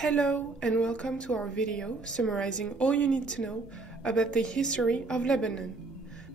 Hello and welcome to our video summarizing all you need to know about the history of Lebanon.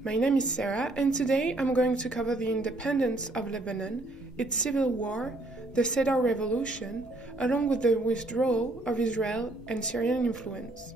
My name is Sarah and today I'm going to cover the independence of Lebanon, its civil war, the Cedar Revolution, along with the withdrawal of Israel and Syrian influence.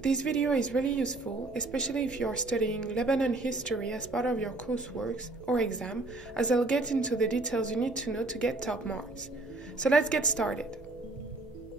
This video is really useful, especially if you are studying Lebanon history as part of your coursework or exam, as I'll get into the details you need to know to get top marks. So let's get started.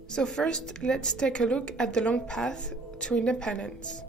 So, first, let's take a look at the long path to independence.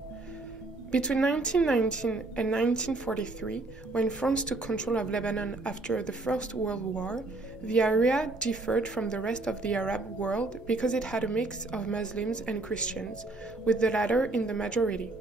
Between 1919 and 1943, when France took control of Lebanon after the First World War, the area differed from the rest of the Arab world because it had a mix of Muslims and Christians, with the latter in the majority.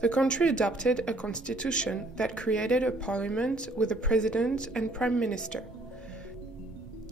The country adopted a constitution that created a parliament with a president and prime minister.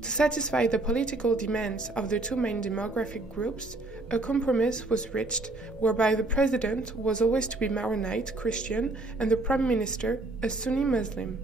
To satisfy the political demands of the two main demographic groups, a compromise was reached whereby the president was always to be Maronite Christian and the prime minister a Sunni Muslim.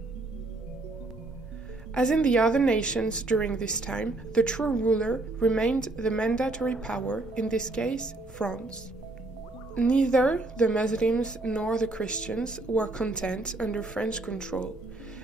As in the other nations during this time, the true ruler remained the mandatory power, in this case, France. Neither the Muslims nor the Christians were content under French control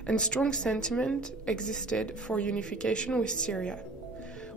and strong sentiment existed for unification with Syria.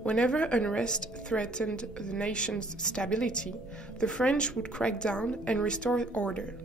Whenever unrest threatened the nation's stability, the French would crack down and restore order.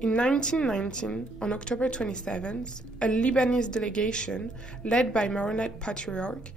In 1919, on October 27th, a Lebanese delegation, led by Maronite Patriarch,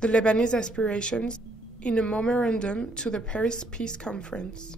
the Lebanese aspirations in a memorandum to the Paris Peace Conference.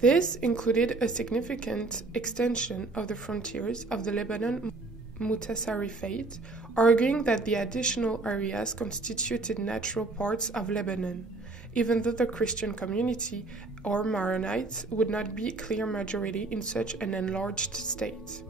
This included a significant extension of the frontiers of the Lebanon Mutasarrifate, arguing that the additional areas constituted natural parts of Lebanon, even though the Christian community or Maronites would not be a clear majority in such an enlarged state.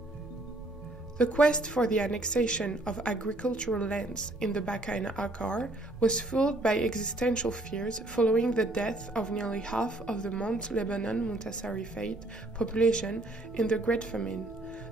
The quest for the annexation of agricultural lands in the Bekaa and Akkar was fueled by existential fears following the death of nearly half of the Mount Lebanon Mutasarrifate population in the Great Famine.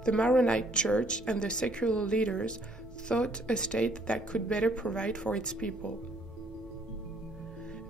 The Maronite Church and the secular leaders thought a state that could better provide for its people.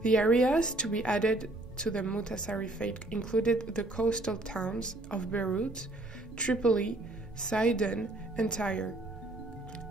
The areas to be added to the Mutasarrifate included the coastal towns of Beirut, Tripoli, Sidon, and Tyre,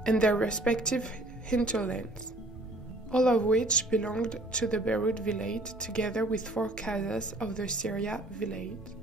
and their respective hinterlands, all of which belonged to the Beirut Vilayet together with four casas of the Syria Vilayet.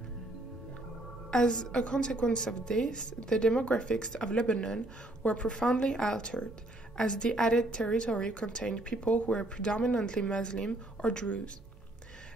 As a consequence of this, the demographics of Lebanon were profoundly altered, as the added territory contained people who were predominantly Muslim or Druze.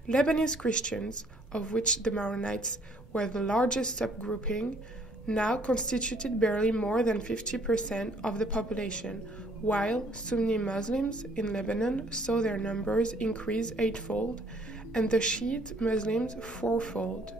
Lebanese Christians, of which the Maronites were the largest subgrouping, now constituted barely more than 50% of the population, while Sunni Muslims in Lebanon saw their numbers increase eightfold and the Shiite Muslims fourfold.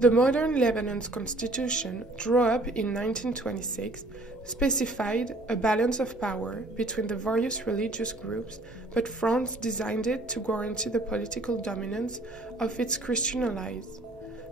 The modern Lebanon's constitution, drawn up in 1926, specified a balance of power between the various religious groups, but France designed it to guarantee the political dominance of its Christian allies.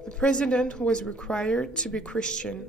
The president was required to be Christian,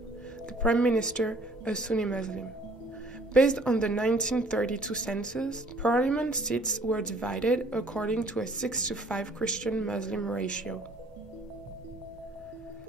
the prime minister a Sunni Muslim. Based on the 1932 census, parliament seats were divided according to a 6 to 5 Christian Muslim ratio.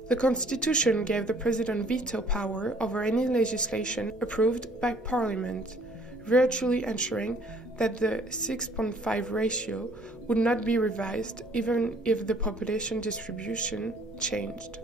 The constitution gave the president veto power over any legislation approved by parliament, virtually ensuring that the 6.5 ratio would not be revised even if the population distribution changed.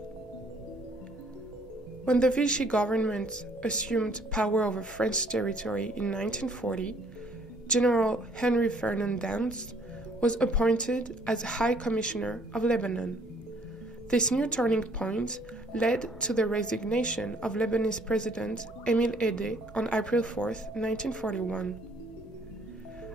When the Vichy government assumed power over French territory in 1940, General Henry Fernandez was appointed as High Commissioner of Lebanon. This new turning point led to the resignation of Lebanese President Émile Eddé on April 4, 1941.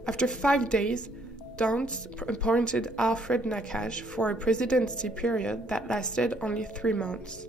After five days, Dentz appointed Alfred Nakache for a presidency period that lasted only three months.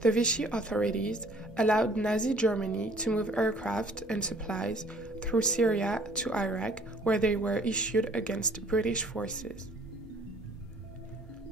The Vichy authorities allowed Nazi Germany to move aircraft and supplies through Syria to Iraq, where they were issued against British forces.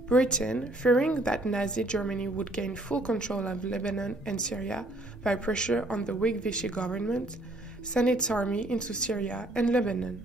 Britain, fearing that Nazi Germany would gain full control of Lebanon and Syria by pressure on the weak Vichy government, sent its army into Syria and Lebanon.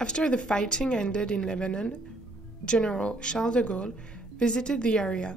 After the fighting ended in Lebanon, General Charles de Gaulle visited the area.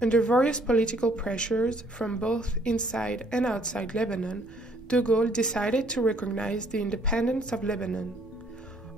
Under various political pressures from both inside and outside Lebanon, de Gaulle decided to recognize the independence of Lebanon.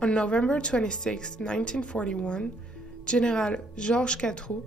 On November 26, 1941, General Georges Catroux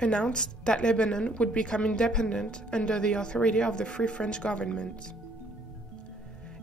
announced that Lebanon would become independent under the authority of the Free French government.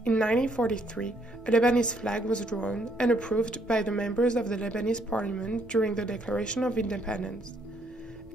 In 1943, a Lebanese flag was drawn and approved by the members of the Lebanese parliament during the Declaration of Independence.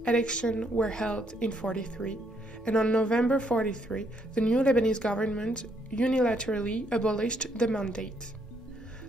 Elections were held in 43, and on November 43, the new Lebanese government unilaterally abolished the mandate.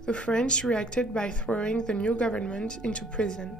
The French reacted by throwing the new government into prison.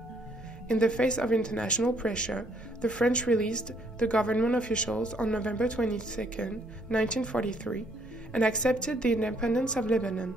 In the face of international pressure, the French released the government officials on November 22, 1943, and accepted the independence of Lebanon.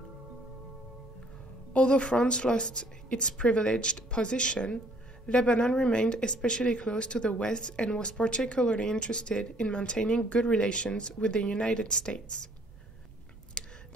Although France lost its privileged position, Lebanon remained especially close to the West and was particularly interested in maintaining good relations with the United States.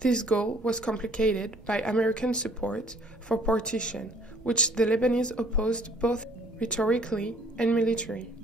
This goal was complicated by American support for partition which the Lebanese opposed both rhetorically and militarily.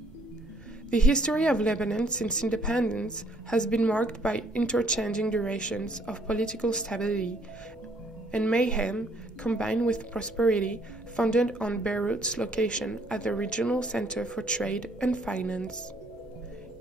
The history of Lebanon since independence has been marked by interchanging durations of political stability and mayhem combined with prosperity founded on Beirut's location at the regional center for trade and finance.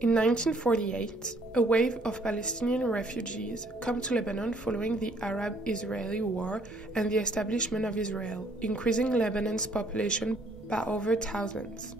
In 1948, a wave of Palestinian refugees come to Lebanon following the Arab-Israeli War and the establishment of Israel, increasing Lebanon's population by over thousands.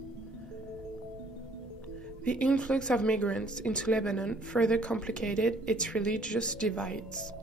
The influx of migrants into Lebanon further complicated its religious divides.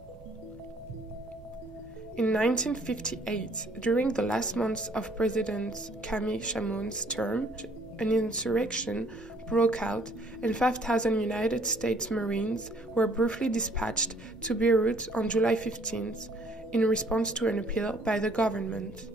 In 1958, during the last months of President Camille Chamoun's term, an insurrection broke out, and 5,000 United States Marines were briefly dispatched to Beirut on July 15th in response to an appeal by the government.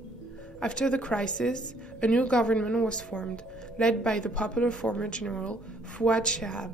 After the crisis, a new government was formed, led by the popular former general Fouad Shihab.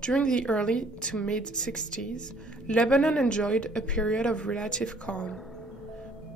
During the early to mid 60s, Lebanon enjoyed a period of relative calm,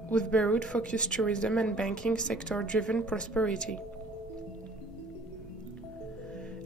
with Beirut focused tourism and banking sector driven prosperity.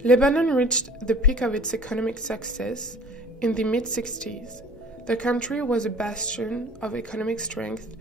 Lebanon reached the peak of its economic success in the mid 60s. The country was a bastion of economic strength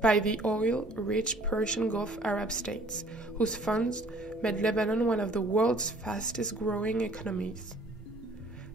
by the oil rich Persian Gulf Arab states, whose funds made Lebanon one of the world's fastest growing economies.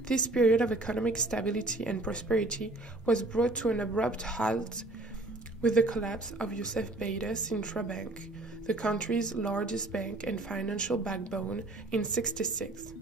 This period of economic stability and prosperity was brought to an abrupt halt with the collapse of Youssef Beida's Central Bank, the country's largest bank and financial backbone, in 66.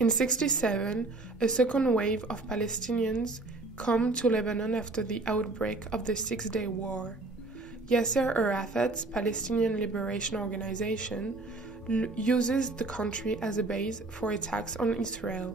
In 67, a second wave of Palestinians come to Lebanon after the outbreak of the Six Day War. Yasser Arafat's Palestinian Liberation Organization uses the country as a base for attacks on Israel.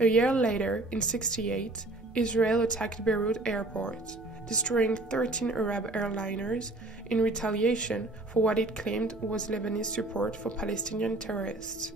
A year later, in 68, Israel attacked Beirut airport destroying 13 Arab airliners in retaliation for what it claimed was Lebanese support for Palestinian terrorists.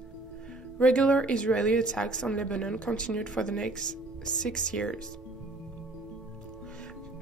Regular Israeli attacks on Lebanon continued for the next six years.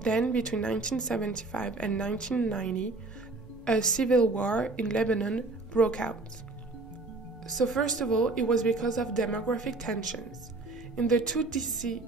Then, between 1975 and 1990, a civil war in Lebanon broke out. So, first of all, it was because of demographic tensions. In the two DC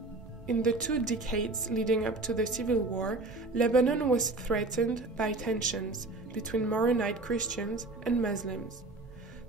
in the two decades leading up to the Civil War, Lebanon was threatened by tensions between Maronite Christians and Muslims.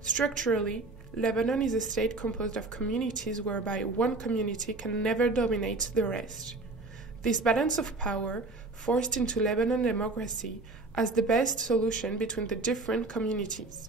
Structurally, Lebanon is a state composed of communities whereby one community can never dominate the rest. This balance of power forced into Lebanon democracy as the best solution between the different communities.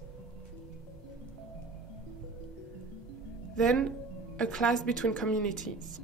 Then, a class between communities.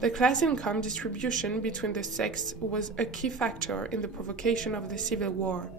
The class income distribution between the sexes was a key factor in the provocation of the Civil War.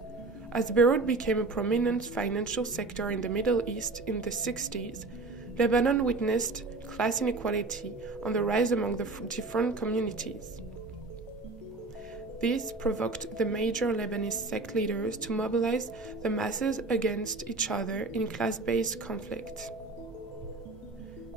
As Beirut became a prominent financial sector in the Middle East in the 60s, Lebanon witnessed class inequality on the rise among the different communities. This provoked the major Lebanese sect leaders to mobilize the masses against each other in class based conflict.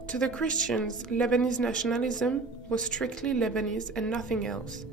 To the Christians, Lebanese nationalism was strictly Lebanese and nothing else,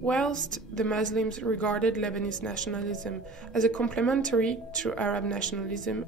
whilst the Muslims regarded Lebanese nationalism as a complementary to Arab nationalism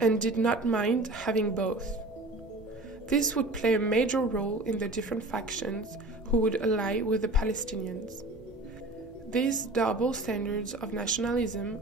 and did not mind having both. This would play a major role in the different factions who would ally with the Palestinians. These double standards of nationalism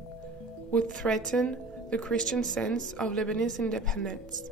would threaten the Christian sense of Lebanese independence.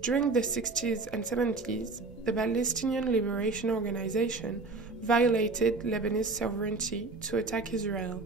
During the 60s and 70s, the Palestinian Liberation Organization violated Lebanese sovereignty to attack Israel.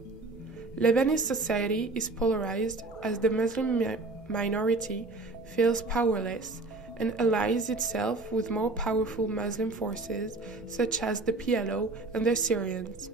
Lebanese society is polarized as the Muslim mi- minority feels powerless and allies itself with more powerful Muslim forces such as the PLO and the Syrians.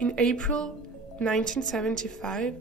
In April 1975,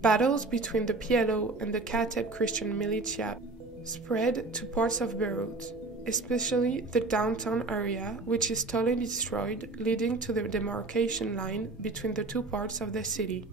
battles between the PLO and the Kataeb Christian militia spread to parts of Beirut, especially the downtown area, which is totally destroyed, leading to the demarcation line between the two parts of the city.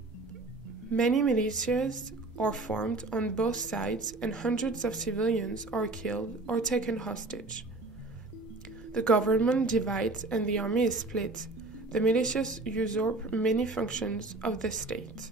Many militias are formed on both sides, and hundreds of civilians are killed or taken hostage. The government divides and the army is split. The militias usurp many functions of the state.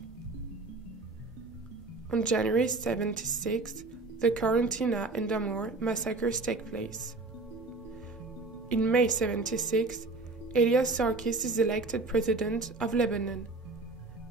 On January 76, the Karantina and Damour massacres take place. In May 76, Elias Sarkis is elected president of Lebanon.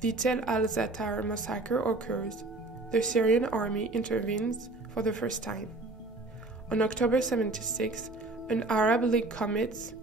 The Tel al Zaatar massacre occurs, the Syrian army intervenes for the first time. On October 76, an Arab League commits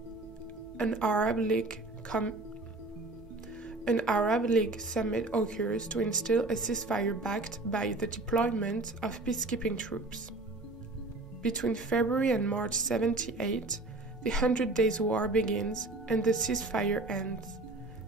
an Arab League com- an Arab League summit occurs to instill a ceasefire backed by the deployment of peacekeeping troops. Between February and March 78, the Hundred Days War begins and the ceasefire ends.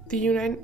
The, Uni-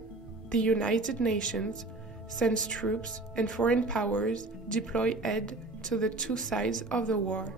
the United Nations sends troops, and foreign powers deploy aid to the two sides of the war.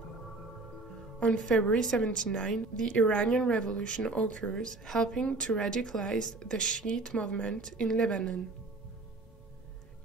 On February 79, the Iranian Revolution occurs, helping to radicalize the Shiite movement in Lebanon.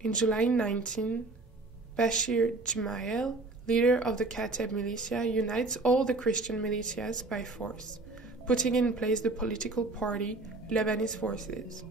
In July 19, Bashir Gemayel, leader of the Kataeb militia, unites all the Christian militias by force, putting in place the political party Lebanese Forces.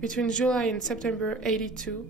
Between July and September 82,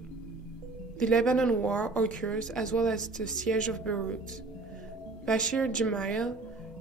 the Lebanon War occurs as well as the siege of Beirut. Bashir Gemayel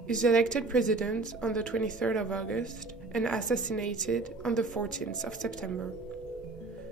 is elected president on the 23rd of August and assassinated on the 14th of September.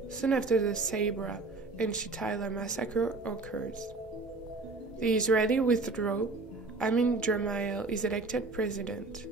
Soon after the Sabra and Shatila massacre occurs. The Israeli withdraw, Amin Gemayel is elected president.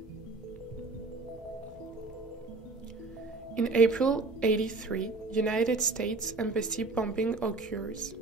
In April 83, United States Embassy bombing occurs.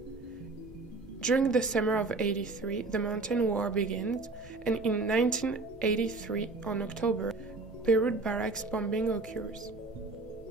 During the summer of 83, the Mountain War begins, and in 1983, on October, Beirut barracks bombing occurs.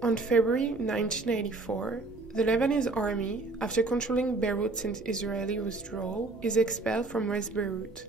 On February 1984, the Lebanese army, after controlling Beirut since Israeli withdrawal, is expelled from West Beirut,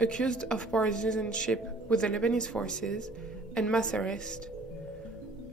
accused of partisanship with the Lebanese forces, and mass arrest.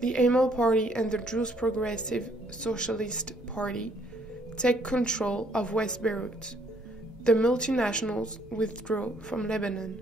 The Amal Party and the Druze Progressive Socialist Party take control of West Beirut. The multinationals withdraw from Lebanon.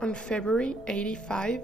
On February 85,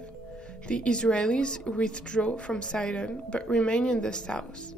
the Israelis withdraw from Sidon but remain in the south.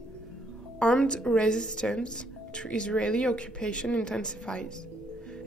Armed resistance to Israeli occupation intensifies,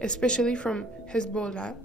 especially from Hezbollah.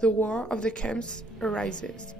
The war of the camps arises.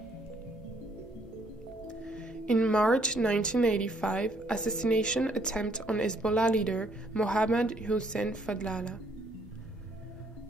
In March 1985, assassination attempt on Hezbollah leader Mohammad Hussein Fadlallah.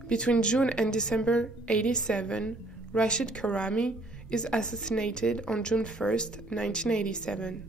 Between June and December 87, Rashid Karami is assassinated on June 1, 1987.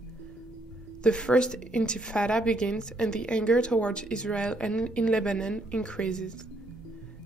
The first intifada begins and the anger towards Israel and in Lebanon increases.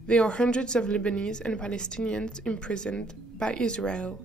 There are hundreds of Lebanese and Palestinians imprisoned by Israel.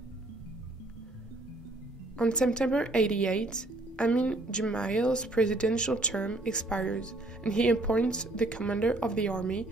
On September 88, Amin Gemayel's presidential term expires and he appoints the commander of the army.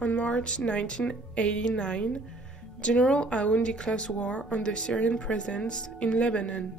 On March 1989, General Aoun declares war on the Syrian presence in Lebanon.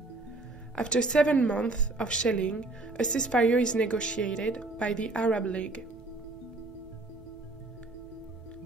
After seven months of shelling, a ceasefire is negotiated by the Arab League.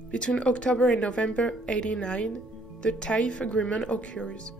Between October and November 89, the Taif Agreement occurs.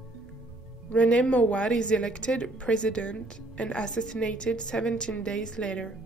René Mouawad is elected president and assassinated 17 days later.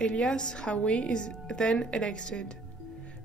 Elias Hrawi is then elected.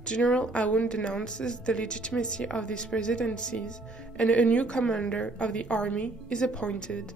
General Aoun denounces the legitimacy of these presidencies and a new commander of the army is appointed.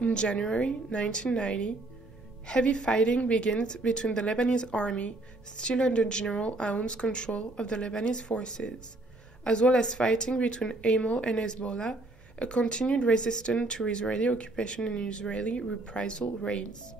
In January 1990, heavy fighting begins between the Lebanese army, still under General Aoun's control of the Lebanese forces, as well as fighting between Amal and Hezbollah, a continued resistance to Israeli occupation and Israeli reprisal raids.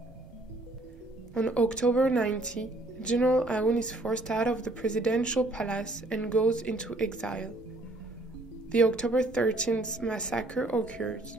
On October 90, General Aoun is forced out of the presidential palace and goes into exile. The October 13th massacre occurs.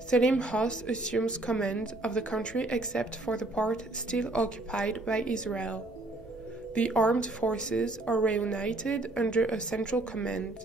Selim Hoss assumes command of the country except for the part still occupied by Israel. The armed forces are reunited under a central command.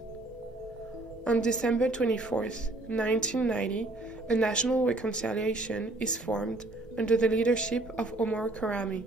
On December 24, 1990, a national reconciliation is formed under the leadership of Omar Karami.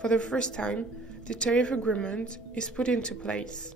For the first time, the Taif agreement is put into place.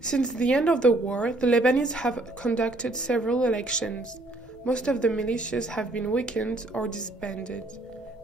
Since the end of the war, the Lebanese have conducted several elections. Most of the militias have been weakened or disbanded,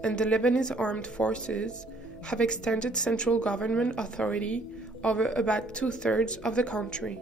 and the Lebanese armed forces have extended central government authority over about two thirds of the country.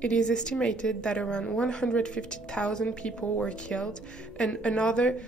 It is estimated that around 150,000 people were killed and another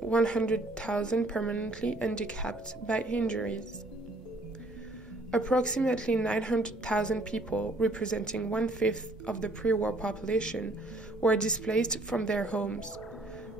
100,000 permanently handicapped by injuries. Approximately 900,000 people, representing one fifth of the pre war population, were displaced from their homes.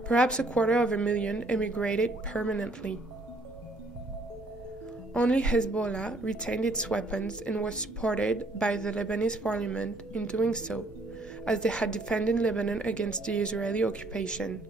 Perhaps a quarter of a million emigrated permanently. Only Hezbollah retained its weapons and was supported by the Lebanese parliament in doing so, as they had defended Lebanon against the Israeli occupation.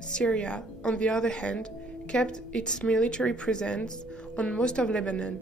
Syria, on the other hand, kept its military presence on most of Lebanon,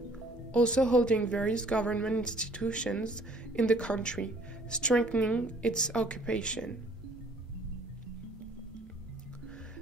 also holding various government institutions in the country, strengthening its occupation.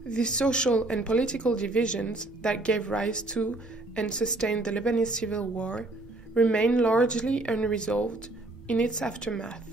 The social and political divisions that gave rise to and sustained the Lebanese civil war remain largely unresolved in its aftermath.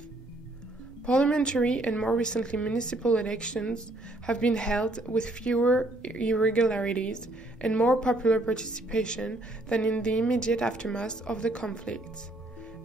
Parliamentary and more recently municipal elections have been held with fewer irregularities and more popular participation than in the immediate aftermath of the conflict.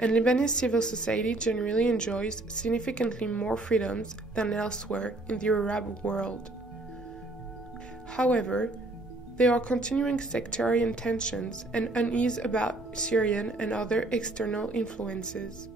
And Lebanese civil society generally enjoys significantly more freedoms than elsewhere in the Arab world. However, there are continuing sectarian tensions and unease about Syrian and other external influences.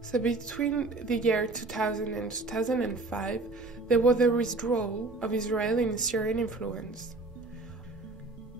So, between the year 2000 and 2005, there was the withdrawal of Israeli and Syrian influence.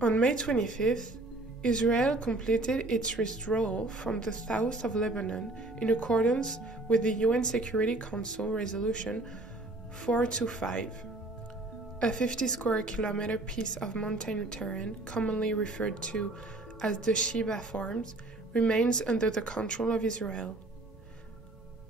On May 25th, Israel completed its withdrawal from the south of Lebanon in accordance with the UN Security Council Resolution 425 a 50 square kilometer piece of mountain terrain, commonly referred to as the Shebaa Farms, remains under the control of Israel.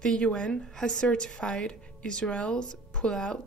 The UN has certified Israel's pullout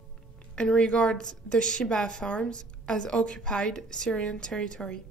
and regards the Shebaa Farms as occupied Syrian territory,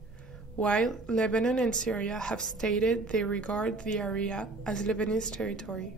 while Lebanon and Syria have stated they regard the area as Lebanese territory.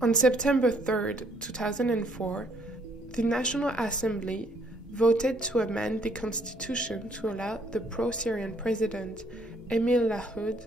On September 3, 2004, the National Assembly voted to amend the constitution to allow the pro Syrian president Emil Lahoud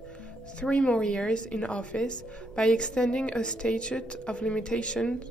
three more years in office by extending a statute of limitations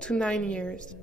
to nine years.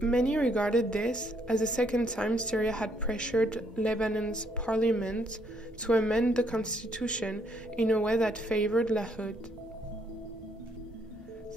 Many regarded this as the second time Syria had pressured Lebanon's parliament to amend the constitution in a way that favored Lahoud.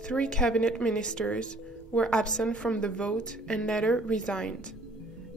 Three cabinet ministers were absent from the vote and later resigned.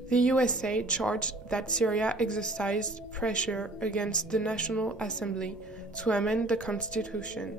The USA charged that Syria exercised pressure against the National Assembly to amend the constitution,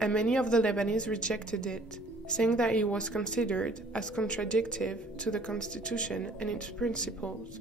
and many of the Lebanese rejected it, saying that it was considered as contradictory to the constitution and its principles.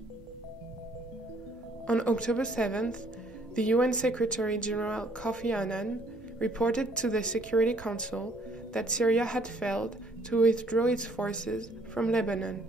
On October 7th, the UN Secretary General Kofi Annan reported to the Security Council that Syria had failed to withdraw its forces from Lebanon.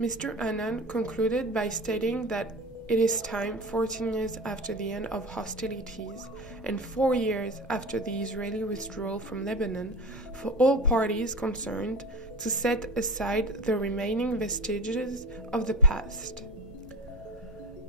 Mr. Annan concluded by stating that it is time, 14 years after the end of hostilities and four years after the Israeli withdrawal from Lebanon, for all parties concerned to set aside the remaining vestiges of the past.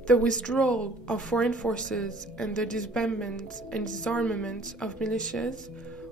The withdrawal of foreign forces and the disbandment and disarmament of militias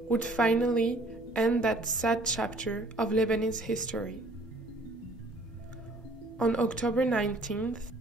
would finally end that sad chapter of Lebanese history. On October 19th,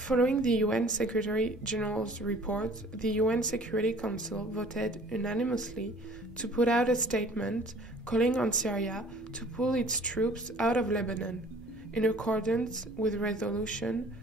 Following the UN Secretary General's report, the UN Security Council voted unanimously to put out a statement calling on Syria to pull its troops out of Lebanon, in accordance with Resolution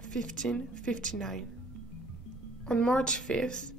1559. On March 5th,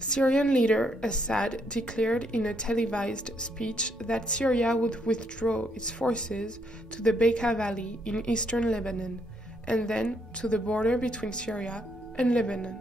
Syrian leader Assad declared in a televised speech that Syria would withdraw its forces to the Bekaa Valley in eastern Lebanon and then to the border between Syria and Lebanon.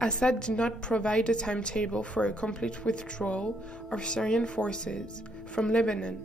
Assad did not provide a timetable for a complete withdrawal of Syrian forces from Lebanon,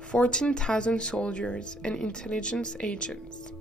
14,000 soldiers and intelligence agents.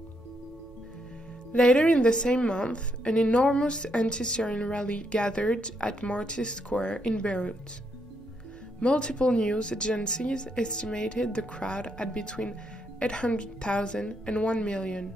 Later in the same month, an enormous anti Syrian rally gathered at Martyrs Square in Beirut. Multiple news agencies estimated the crowd at between 800,000 and 1 million,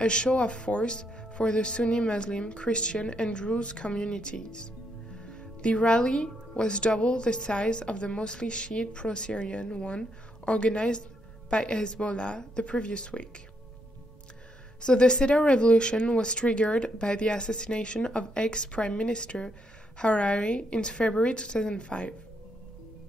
a show of force for the Sunni Muslim, Christian, and Druze communities. The rally was double the size of the mostly Shiite pro Syrian one organized by Hezbollah the previous week. So the Cedar Revolution was triggered by the assassination of ex Prime Minister Hariri in February 2005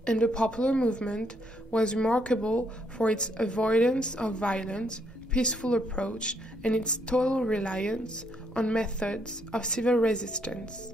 and the popular movement was remarkable for its avoidance of violence, peaceful approach, and its total reliance on methods of civil resistance.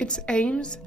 Its aims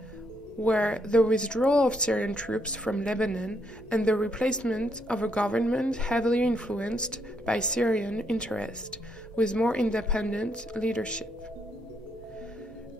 were the withdrawal of Syrian troops from Lebanon and the replacement of a government heavily influenced by Syrian interest with more independent leadership.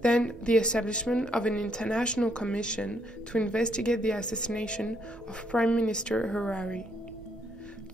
Then the establishment of an international commission to investigate the assassination of Prime Minister Hariri.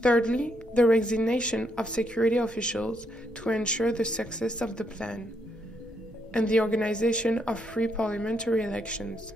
Thirdly, the resignation of security officials to ensure the success of the plan, and the organization of free parliamentary elections.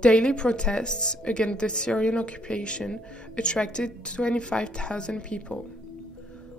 Daily protests against the Syrian occupation attracted 25,000 people,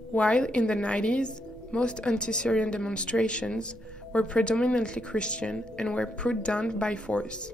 while in the 90s most anti-Syrian demonstrations were predominantly Christian and were put down by force.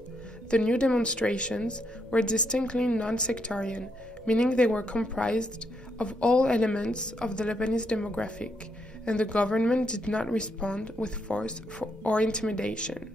The new demonstrations were distinctly non-sectarian, meaning they were comprised of all elements of the Lebanese demographic, and the government did not respond with force or intimidation.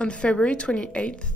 On February 28th,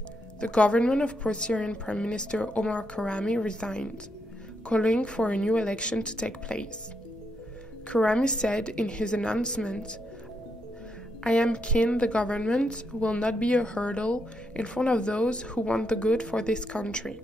the government of pro-Syrian Prime Minister Omar Karami resigned, calling for a new election to take place. Karami said in his announcement, I am keen the government will not be a hurdle in front of those who want the good for this country.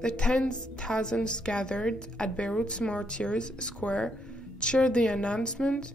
The tens thousands gathered at Beirut's Martyrs Square cheered the announcement,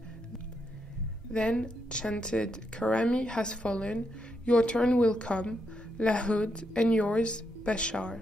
then chanted, Karami has fallen, your turn will come, Lahoud, and yours, Bashar.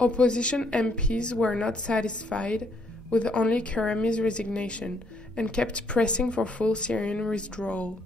Opposition MPs were not satisfied with only Karami's resignation and kept pressing for full Syrian withdrawal.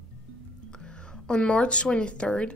On March 23,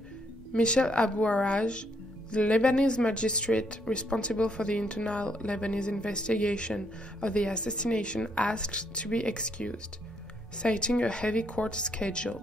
Michel Abu Araj, the Lebanese magistrate responsible for the internal Lebanese investigation of the assassination, asked to be excused, citing a heavy court schedule.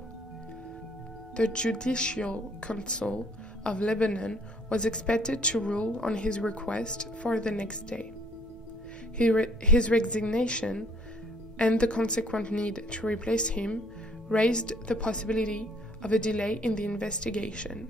The Judicial Council of Lebanon was expected to rule on his request for the next day. His resignation and the consequent need to replace him raised the possibility of a delay in the investigation.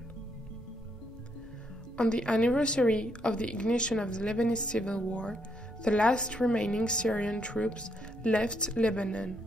On the anniversary of the ignition of the Lebanese civil war, the last remaining Syrian troops left Lebanon,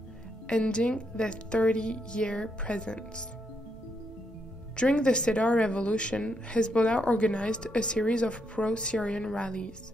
ending their 30 year presence. During the Cedar Revolution, Hezbollah organized a series of pro Syrian rallies.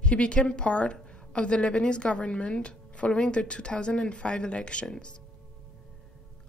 He became part of the Lebanese government following the 2005 elections.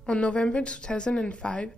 On November 2005,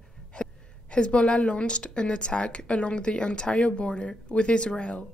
Hezbollah launched an attack along the entire border with Israel,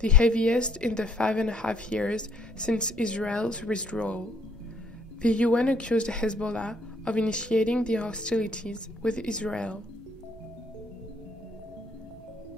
the heaviest in the five and a half years since Israel's withdrawal. The UN accused Hezbollah of initiating the hostilities with Israel.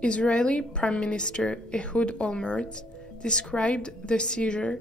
Israeli Prime Minister Ehud Olmert described the seizure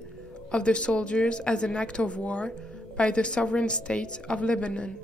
of the soldiers as an act of war by the sovereign state of Lebanon,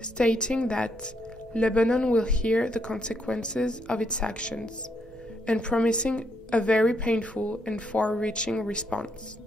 stating that Lebanon will hear the consequences of its actions, and promising a very painful and far reaching response.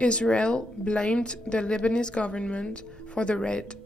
Israel blamed the Lebanese government for the raid,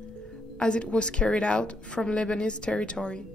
as it was carried out from Lebanese territory.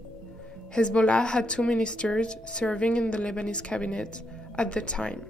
Hezbollah had two ministers serving in the Lebanese cabinet at the time.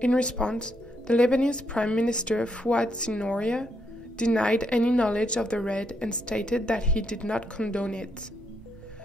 In response, the Lebanese Prime Minister Fouad Siniora denied any knowledge of the raid and stated that he did not condone it.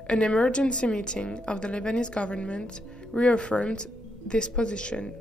An emergency meeting of the Lebanese government reaffirmed this position.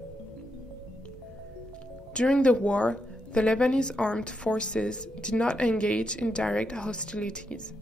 During the war, the Lebanese armed forces did not engage in direct hostilities,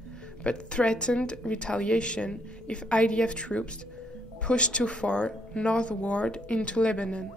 but threatened retaliation if IDF troops pushed too far northward into Lebanon.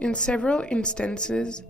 In several instances,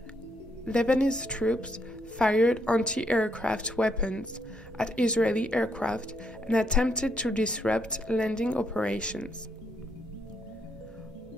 Lebanese troops fired anti aircraft weapons at Israeli aircraft and attempted to disrupt landing operations.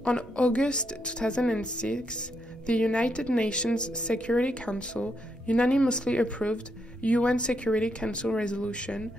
On August 2006, the United Nations Security Council unanimously approved UN Security Council Resolution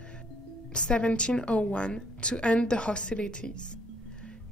1701 to end the hostilities.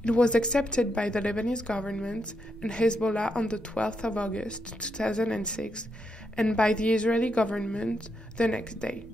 It was accepted by the Lebanese government and Hezbollah on the 12th of August 2006 and by the Israeli government the next day.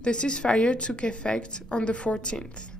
The ceasefire took effect on the 14th.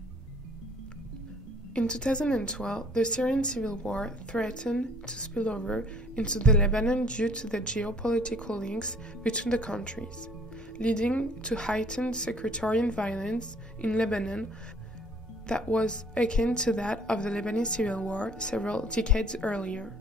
In 2012, the Syrian civil war threatened to spill over into the Lebanon due to the geopolitical links between the countries, leading to heightened sectarian violence in Lebanon that was akin to that of the Lebanese Civil War several decades earlier.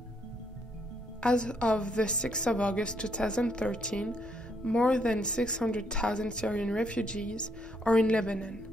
As of the 6th of August 2013, more than 600,000 Syrian refugees are in Lebanon.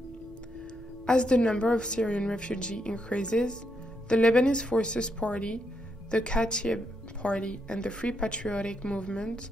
As the number of Syrian refugees increases, the Lebanese Forces Party, the Kataib Party, and the Free Patriotic Movement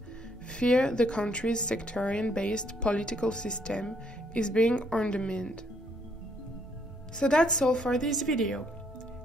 fear the country's sectarian based political system is being undermined. So that's all for this video.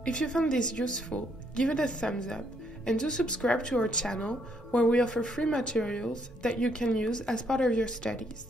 If you found this useful, give it a thumbs up and do subscribe to our channel where we offer free materials that you can use as part of your studies.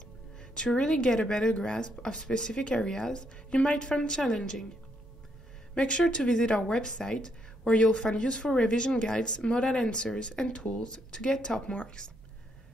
To really get a better grasp of specific areas you might find challenging. Make sure to visit our website where you'll find useful revision guides, model answers, and tools to get top marks.